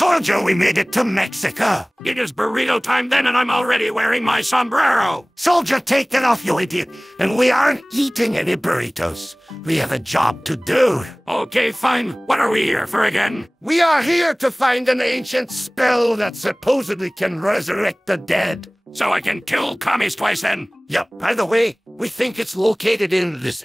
Soldier, we made it to Mexico. It is burrito time then, and I'm already wearing my sombrero. Soldier, take it off, you idiot. And we aren't eating any burritos. We have a job to do. Okay, fine. What are we here for again? We are here to find an ancient spell that supposedly can resurrect the dead. So I can kill commies twice then? Yep, by the way, we think it's located in this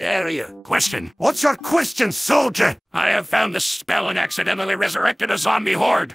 area. Question. What's your question, soldier? I have found the spell and accidentally resurrected a zombie horde.